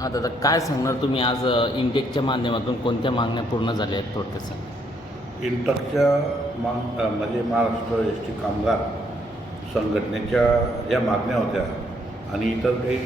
आता आता काय सांगणार तुम्ही? आज इंटेकच्या माध्यमातून कोणत्या मागण्या पूर्ण झाल्या आहेत थोडक्यात? सांगा इंटकच्या माग म्हणजे महाराष्ट्र एस टी कामगार संघटनेच्या ज्या मागण्या होत्या आणि इतर काही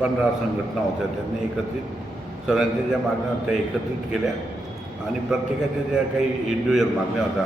पंधरा संघटना होत्या त्यांनी एकत्रित सरांच्या ज्या मागण्या होत्या एकत्रित केल्या आणि प्रत्येकाच्या ज्या काही इंडिव्हिज्युअल मागण्या होत्या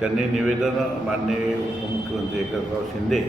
त्यांनी निवेदन माननीय उपमुख्यमंत्री एकनाथराव शिंदे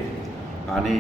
आणि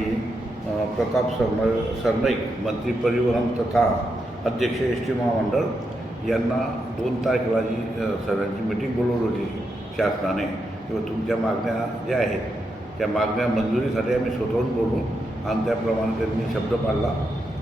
प्रताप सरन सरनाईक मंत्री परिवहन तथा अध्यक्ष एस टी महामंडळ यांना दोन तारखेला जी सरांची मीटिंग मिटिंग बोलवली होती शासनाने. किंवा तुमच्या मागण्या ज्या आहेत त्या मागण्या मंजुरीसाठी आम्ही स्वतःहून बोलू आणि त्याप्रमाणे त्यांनी शब्द पाळला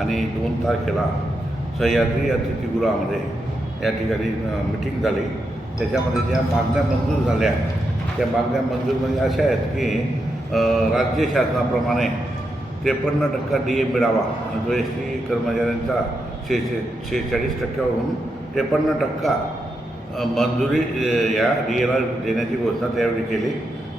आणि दोन तारखेला सह्याद्री अतिथीगृहामध्ये या ठिकाणी मीटिंग मिटिंग झाली. त्याच्यामध्ये ज्या मागण्या मंजूर झाल्या त्या मागण्या मंजूर म्हणजे अशा आहेत की राज्य शासनाप्रमाणे त्रेपन्न टक्का डी ए मिळावा. जो एस टी कर्मचाऱ्यांचा शे शेहेचाळीस टक्क्यावरून त्रेपन्न टक्का मंजुरी या डी एला देण्याची घोषणा त्यावेळी केली.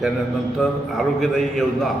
त्यानंतर आरोग्यदायी योजना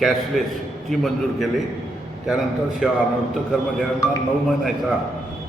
कॅशलेस ती मंजूर केली. त्यानंतर सेवा कर्मचाऱ्यांना नऊ महिन्याचा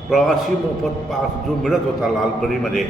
प्रवासी मोफत पास जो मिळत होता लालपरीमध्ये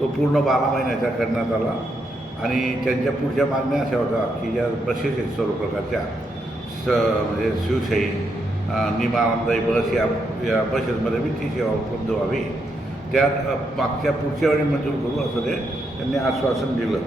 तो पूर्ण बारा महिन्याचा करण्यात आला. आणि त्यांच्या पुढच्या मागण्या अशा होत्या की ज्या बसेस आहेत सर्व प्रकारच्या स म्हणजे शिवशाही निमानंदाई बस या या बसेसमध्ये मी ती सेवा उपलब्ध व्हावी. त्यात मागच्या पुढच्या वेळी मंजूर करू असं ते त्यांनी आश्वासन दिलं.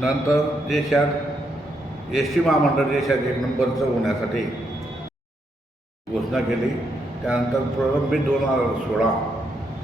नंतर देशात एस टी महामंडळ देशात एक नंबरचं होण्यासाठी घोषणा केली. त्यानंतर प्रलंबित दोन हजार सोळा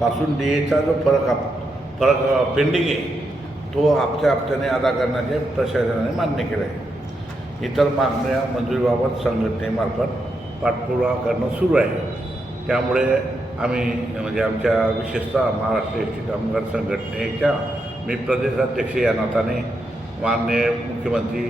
पासून डी एचा जो फरक आप- फरक पेंडिंग आहे तो हप्त्या हप्त्याने अदा करण्याचे प्रशासनाने मान्य केलं आहे इतर मागण्या मंजुरीबाबत संघटनेमार्फत पाठपुरावा करणं सुरू आहे. त्यामुळे आम्ही म्हणजे आमच्या विशेषतः महाराष्ट्र एस टी कामगार संघटनेच्या मी प्रदेशाध्यक्ष या नात्याने माननीय मुख्यमंत्री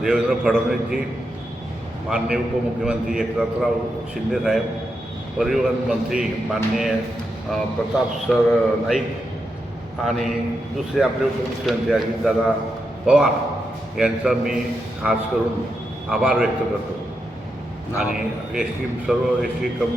देवेंद्र फडणवीसजी माननीय उपमुख्यमंत्री एकनाथराव शिंदेसाहेब परिवहन मंत्री माननीय प्रताप सर नाईक आणि दुसरे आपले उपमुख्यमंत्री अजितदादा पवार यांचा मी खास करून आभार व्यक्त करतो. आणि एस टी सर्व एस टी कम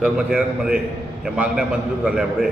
कर्मचाऱ्यांमध्ये या मागण्या मंजूर झाल्यामुळे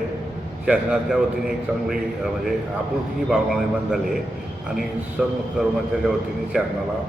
शासनाच्या वतीने एक चांगली म्हणजे आपुलकी भावना निर्माण झाली आहे. आणि सर्व कर्मचाऱ्याच्या वतीने शासनाला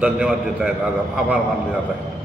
धन्यवाद देत आहेत आज आभार मानले जात आहे